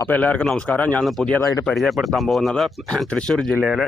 അപ്പോൾ എല്ലാവർക്കും നമസ്കാരം. ഞാൻ പുതിയതായിട്ട് പരിചയപ്പെടുത്താൻ പോകുന്നത് തൃശ്ശൂർ ജില്ലയിലെ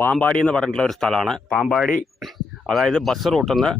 പാമ്പാടി എന്ന് പറഞ്ഞിട്ടുള്ള ഒരു സ്ഥലമാണ്. പാമ്പാടി അതായത് ബസ് റൂട്ടിൽ നിന്ന്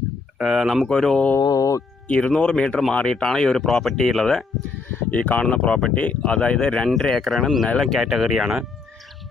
നമുക്കൊരു ഇരുന്നൂറ് മീറ്റർ മാറിയിട്ടാണ് ഈ ഒരു പ്രോപ്പർട്ടി ഉള്ളത്. ഈ കാണുന്ന പ്രോപ്പർട്ടി അതായത് രണ്ടര ഏക്കറാണ് നിലം കാറ്റഗറിയാണ്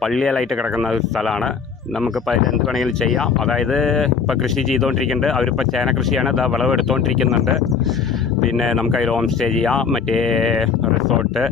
പള്ളിയിലായിട്ട് കിടക്കുന്ന ഒരു സ്ഥലമാണ്. നമുക്കിപ്പോൾ എന്ത് വേണമെങ്കിലും ചെയ്യാം. അതായത് ഇപ്പോൾ കൃഷി ചെയ്തുകൊണ്ടിരിക്കുന്നുണ്ട് അവരിപ്പോൾ ചേന കൃഷിയാണ് ഇതാ വിളവെടുത്തുകൊണ്ടിരിക്കുന്നുണ്ട് പിന്നെ നമുക്ക് അതിൽ ഹോം സ്റ്റേ ചെയ്യാം. മറ്റേ റിസോർട്ട്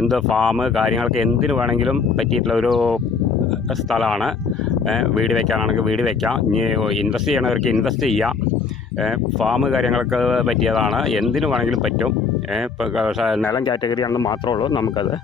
എന്ത് ഫാം കാര്യങ്ങൾക്ക് എന്തിനു വേണമെങ്കിലും പറ്റിയിട്ടുള്ള ഒരു സ്ഥലമാണ്. വീട് വെക്കാനാണെങ്കിൽ വീട് വെക്കാം. ഇനി ഇൻവെസ്റ്റ് ചെയ്യണവർക്ക് ഇൻവെസ്റ്റ് ചെയ്യാം. ഫാം കാര്യങ്ങളൊക്കെ പറ്റിയതാണ്. എന്തിനു വേണമെങ്കിലും പറ്റും. നിലം കാറ്റഗറി ആണെന്ന് മാത്രമേ ഉള്ളൂ. നമുക്കത്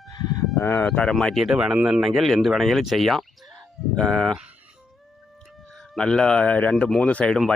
തരം മാറ്റിയിട്ട് വേണമെന്നുണ്ടെങ്കിൽ എന്ത് വേണമെങ്കിലും ചെയ്യാം. നല്ല രണ്ട് മൂന്ന് സൈഡും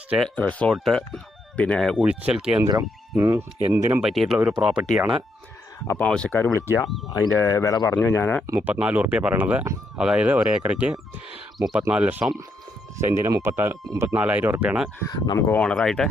സ്റ്റേ റിസോർട്ട് പിന്നെ ഉഴിച്ചൽ കേന്ദ്രം. എന്തിനും പറ്റിയിട്ടുള്ള ഒരു പ്രോപ്പർട്ടിയാണ്. അപ്പോൾ ആവശ്യക്കാർ വിളിക്കുക. അതിന്റെ വില പറഞ്ഞു ഞാൻ മുപ്പത്തിനാല് ഉറുപ്പ്യ പറയണത്. അതായത് ഒരേക്കറിക്ക് മുപ്പത്തിനാല് ലക്ഷം സെന്റിന് മുപ്പത്ത മുപ്പത്തിനാലായിരം ഉറുപ്പ്യാണ് നമുക്ക് ഓണറായിട്ട്.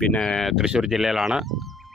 പിന്നെ തൃശ്ശൂർ ജില്ലയിലാണ്.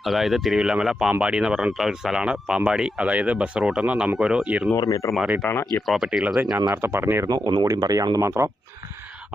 അതായത് തിരുവില്ലാമല പാമ്പാടി എന്ന് പറഞ്ഞിട്ടുള്ള ഒരു സ്ഥലമാണ്. പാമ്പാടി അതായത് ബസ് റൂട്ടിൽ നിന്ന് നമുക്കൊരു ഇരുന്നൂറ് മീറ്റർ മാറിയിട്ടാണ് ഈ പ്രോപ്പർട്ടി ഉള്ളത്. ഞാൻ നേരത്തെ പറഞ്ഞിരുന്നു ഒന്നുകൂടി പറയുകയാണെന്ന് മാത്രം.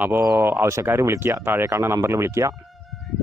അപ്പോൾ ആവശ്യക്കാർ വിളിക്കുക താഴെ കാണുന്ന നമ്പറിൽ വിളിക്കുക.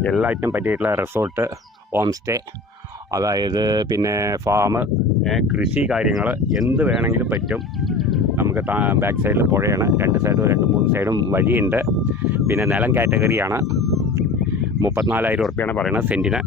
എല്ലാറ്റിനും പറ്റിയിട്ടുള്ള റിസോർട്ട് ഹോം സ്റ്റേ അതായത് പിന്നെ ഫാം കൃഷി കാര്യങ്ങൾ എന്ത് വേണമെങ്കിലും പറ്റും. നമുക്ക് താ ബാക്ക് സൈഡിൽ പുഴയാണ്. രണ്ട് സൈഡും രണ്ട് മൂന്ന് സൈഡും വഴിയുണ്ട്. പിന്നെ നിലം കാറ്റഗറിയാണ് മുപ്പത്തിനാലായിരം ഉറുപ്പ്യാണ് പറയുന്നത് സെന്റിന്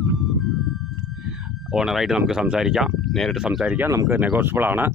ഓണറായിട്ട് നമുക്ക് സംസാരിക്കാം. നേരിട്ട് സംസാരിക്കാം. നമുക്ക് നെഗോഷ്യബിൾ ആണ്.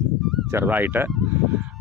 ചെറുതായിട്ട്.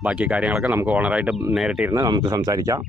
ബാക്കി കാര്യങ്ങളൊക്കെ നമുക്ക് ഓണറായിട്ട് നേരിട്ടിരുന്ന് നമുക്ക് സംസാരിക്കാം.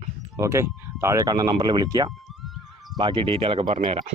ഓക്കെ താഴെ കാണുന്ന നമ്പറിൽ വിളിക്കുക. ബാക്കി ഡീറ്റെയിൽ ഒക്കെ പറഞ്ഞുതരാം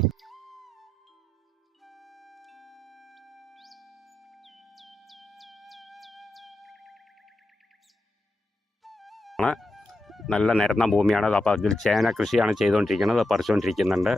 നല്ല നിരന്ന ഭൂമിയാണ്. അപ്പോൾ അതിൽ ചേന കൃഷിയാണ് ചെയ്തുകൊണ്ടിരിക്കുന്നത് പറിച്ചുകൊണ്ടിരിക്കുന്നുണ്ട്.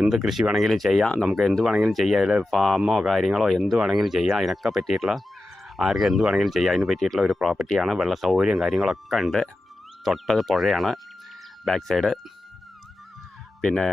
എന്ത് കൃഷി വേണമെങ്കിലും ചെയ്യാം. നമുക്ക് എന്ത് വേണമെങ്കിലും ചെയ്യാം. അതിൽ ഫാമോ കാര്യങ്ങളോ എന്ത് വേണമെങ്കിലും ചെയ്യാം. അതിനൊക്കെ പറ്റിയിട്ടുള്ള ആർക്ക് എന്ത് വേണമെങ്കിലും ചെയ്യാം. അതിന് പറ്റിയിട്ടുള്ള ഒരു പ്രോപ്പർട്ടിയാണ് വെള്ള സൗകര്യം കാര്യങ്ങളൊക്കെ ഉണ്ട്. തൊട്ടത് പുഴയാണ്. ബാക്ക് സൈഡ് പിന്നെ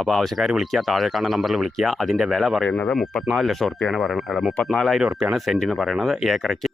അപ്പോൾ ആവശ്യക്കാർ വിളിക്കുക താഴെ കാണുന്ന നമ്പറിൽ വിളിക്കുക. അതിന്റെ വില പറയുന്നത് മുപ്പത്തിനാല് ലക്ഷം ഉറുപ്പ്യാണ് പറയുന്നത്. മുപ്പത്തിനാലായിരം ഉറുപ്പ്യാണ് സെന്റിന് പറയുന്നത്. ഏക്കറയ്ക്ക്